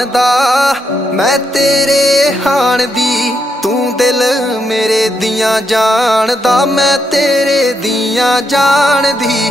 ਜਾਣਦਾ, ਮੈਂ ਤੇਰੇ ਹਾਣ ਦੀ ਤੂੰ ਦਿਲ ਮੇਰੇ ਦੀਆਂ ਜਾਣਦਾ, ਮੈਂ ਤੇਰੇ ਦੀਆਂ ਜਾਣਦੀ।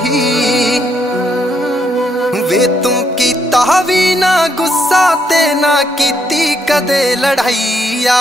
ਵੇ ਤੂੰ ਕੀਤਾ ਵੀ ਨਾ ਗੁੱਸਾ ਤੇ ਨਾ ਕੀਤੀ ਕਦੇ ਲੜਾਈਆ।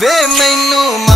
ਵੇ ਮੈਨੂੰ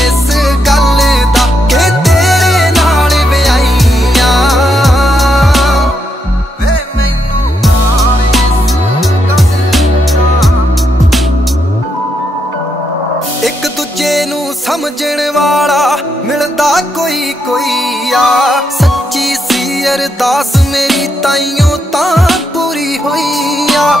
ਕੋਈ ਕੋਈ ਆ। ਸੱਚੀ ਸੀ ਅਰਦਾਸ ਮੇਰੀ ਤਾਈਓ ਤਾਂ ਪੂਰੀ ਹੋਈ ਆ।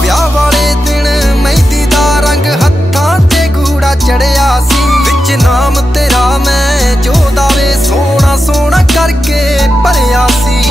ਵਿਆਹ ਵਾਲੇ ਦਿਨ ਮਹਿੰਦੀ ਦਾ ਰੰਗ ਹੱਥਾਂ ਤੇ ਗੂੜਾ ਚੜਿਆ ਸੀ। ਵਿੱਚ ਨਾਮ ਤੇਰਾ ਮੈਂ ਜੋ ਦਾਵੇ ਸੋਹਣਾ ਸੋਹਣਾ ਕਰਕੇ ਭਰਿਆ ਸੀ।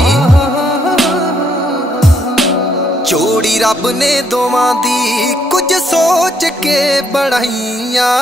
ਜੋੜੀ ਰੱਬ ਨੇ ਦੋਵਾਂ ਦੀ ਕੁਝ ਸੋਚ ਕੇ ਬਣਾਈਆਂ।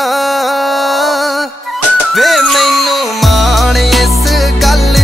ਵੇ ਮੈਨੂੰ ਮਾਣ ਇਸ ਗੱਲ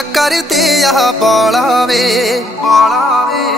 ਮੇਰਾ ਚਾ ਕਰਦੇ ਆ ਬਾਲਾ ਵੇ।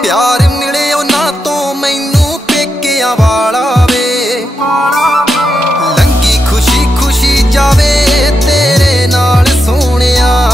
ਪਿਆਰ ਮਿਲੇ ਨਾ ਤੋਂ, ਮੈਨੂੰ ਪੇਕਿਆਂ ਵਾਲਾ ਵੇ। ਲੰਗੀ ਖੁਸ਼ੀ ਖੁਸ਼ੀ ਜਾਵੇ ਤੇਰੇ ਨਾਲ ਸੋਹਣਿਆ।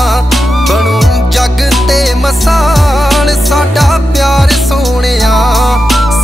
ਬਣੂ ਜੱਗ ਤੇ ਮਸਾਲ, ਸਾਡਾ ਪਿਆਰ ਸੋਹਣਿਆ।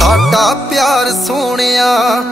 ਸਾਡਾ ਪਿਆਰ ਸੋਹਣਿਆ।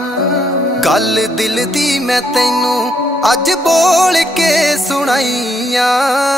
ਗੱਲ ਦਿਲ ਦੀ ਮੈਂ ਤੈਨੂੰ ਅੱਜ ਬੋਲ ਕੇ ਸੁਣਾਈਆਂ।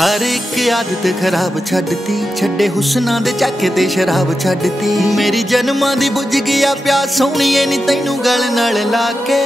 ਹਰ ਇੱਕ ਆਦਤ ਖਰਾਬ ਛੱਡਤੀ, ਛੱਡੇ ਹੁਸਨਾਂ ਦੇ ਝਾਕੇ ਤੇ ਸ਼ਰਾਬ ਛੱਡਤੀ। ਮੇਰੀ ਜਨਮਾਂ ਦੀ ਬੁੱਝ ਗਿਆ ਪਿਆਸ ਸੋਹਣੀਏ ਨੀ ਤੈਨੂੰ ਗਲ ਨਾਲ ਲਾ ਕੇ।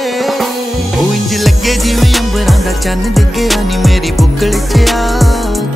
ਉਹ ਇੰਜ ਲੱਗੇ ਜਿਵੇਂ ਅੰਬਰਾਂ ਦਾ ਚੰਨ ਡਿੱਗਿਆ ਨੀ ਮੇਰੀ ਬੁੱਕਲ 'ਚ ਆ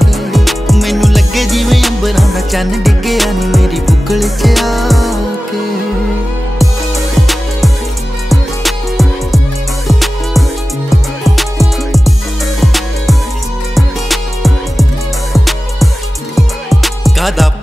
ਕੇ। ਮੈਨੂੰ ਲੱਗੇ ਜਿਵੇਂ ਅੰਬਰਾਂ ਦਾ ਚੰਨ ਡਿੱਗਿਆ ਨੀ ਮੇਰੀ ਬੁੱਕਲ 'ਚ ਆ ਕੇ।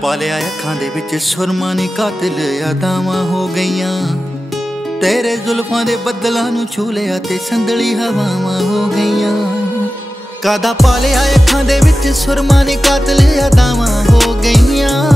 ਕਾਦਾ ਪਾਲਿਆ ਅੱਖਾਂ ਦੇ ਵਿੱਚ ਸੁਰਮਾ ਨੇ ਕਾਤਲ ਯਾਦਾਵਾਂ ਹੋ ਗਈਆਂ। ਤੇਰੇ ਜ਼ੁਲਫਾਂ ਦੇ ਬੱਦਲਾਂ ਨੂੰ ਛੂ ਲਿਆ ਤੇ ਸੰਦਲੀ ਹਵਾਵਾਂ ਹੋ ਗਈਆਂ। ਕਾਦਾ ਪਾਲਿਆ ਅੱਖਾਂ ਦੇ ਵਿੱਚ ਸੁਰਮਾ ਨੇ ਕਾਤਲ ਯਾਦਾਵਾਂ ਹੋ ਗਈਆਂ।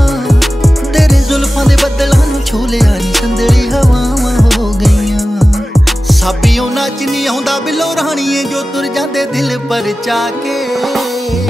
ਤੇਰੇ ਜ਼ੁਲਫਾਂ ਦੇ ਬੱਦਲਾਂ ਨੂੰ ਛੂ ਲਿਆ ਨੀ ਸੰਦਲੀ ਹਵਾਵਾਂ ਹੋ ਗਈਆਂ। ਸਾਬੀ ਉਹ ਨੱਚ ਨਹੀਂ ਆਉਂਦਾ, ਬਿਲੋ ਰਾਣੀਏ ਜੋ ਤੁਰ ਜਾਂਦੇ ਦਿਲ ਪਰ ਚਾ ਕੇ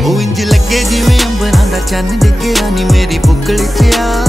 ਉਹ ਇੰਜ ਲੱਗੇ ਜਿਵੇਂ ਅੰਬਰਾਂ ਦਾ ਚੰਨ ਡਿੱਗਿਆ ਨੀ ਮੇਰੀ ਬੁੱਕਲ 'ਚ ਆ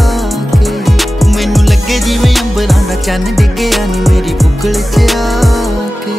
ਕੇ। ਮੈਨੂੰ ਲੱਗੇ ਜਿਵੇਂ ਅੰਬਰਾਂ ਦਾ ਚੰਨ ਡਿੱਗਿਆ ਨੀ ਮੇਰੀ ਬੁੱਕਲ 'ਚ ਆ ਕੇ।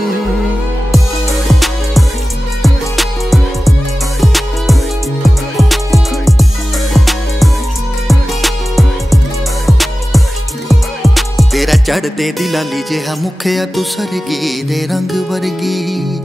ਤੇਰਾ ਚੜਦੇ ਦੀ ਜਿਹਾ ਮੁਖਿਆ ਤੂੰ ਸਰਗੀ ਦੇ ਰੰਗ ਵਰਗੀ।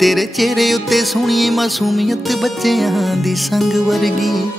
ਤੇਰੇ ਚਿਹਰੇ ਉੱਤੇ ਸੋਹਣੀ ਮਾਸੂਮੀਅਤ ਬੱਚਿਆਂ ਦੀ ਸੰਗ ਵਰਗੀ।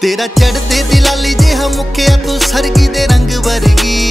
ਤੇਰਾ ਚੜਦੇ ਦੀ ਜਿਹਾ ਮੁਖਿਆ ਤੂੰ ਸਰਗੀ ਦੇ ਰੰਗ ਵਰਗੀ।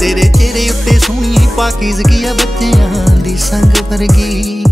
ਤੇਰੇ ਚਿਹਰੇ ਉੱਤੇ ਸੋਹਣੀ ਪਾਕੀਜ਼ਗੀ ਆ ਬੱਚਿਆਂ ਦੀ ਸੰਗ ਵਰਗੀ।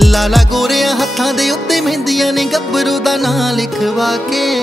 ਲਾਲਾ ਗੋਰਿਆਂ ਹੱਥਾਂ ਦੇ ਉੱਤੇ ਮਹਿੰਦੀਆਂ ਨੇ ਗੱਭਰੂ ਦਾ ਨਾਂ ਲਿਖਵਾ ਕੇ।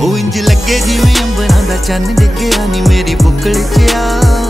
ਉਹ ਇੰਜ ਲੱਗੇ ਜਿਵੇਂ ਅੰਬਰਾਂ ਦਾ ਚੰਨ ਡਿੱਗਿਆ ਨੀ ਮੇਰੀ ਬੁੱਕਲ 'ਚ ਆ।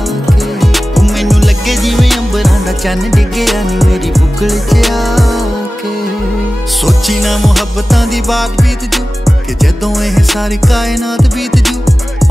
ਲੱਗੇ ਜਿਵੇਂ ਅੰਬਰਾਂ ਦਾ ਚੰਨ ਡਿੱਗਿਆ ਨੀ ਮੇਰੀ ਬੁੱਕਲ 'ਚ ਆ ਕੇ। ਸੋਚੀ ਨਾ ਮੁਹੱਬਤਾਂ ਦੀ ਬਾਤ ਬੀਤ ਜੂ, ਕਿ ਜਦੋਂ ਇਹ ਸਾਰੀ ਕਾਇਨਾਤ ਬੀਤ ਜੂ,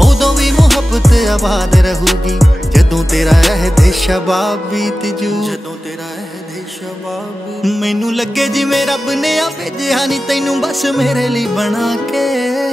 ਉਦੋਂ ਵੀ ਮੁਹੱਬਤ ਆਬਾਦ ਰਹੂਗੀ। ਜਦੋਂ ਤੇਰਾ ਇਹ ਦੇਸ਼ ਸ਼ਬਾਬ ਬੀਤ ਜੂ। ਜਦੋਂ ਤੇਰਾ ਇਹ ਸ਼ਬਾਬ ਮੈਨੂੰ ਲੱਗੇ ਜਿਵੇਂ ਰੱਬ ਨੇ ਆ ਭੇਜਿਆ ਨਹੀਂ ਤੈਨੂੰ ਬਸ ਮੇਰੇ ਲਈ ਬਣਾ ਕੇ।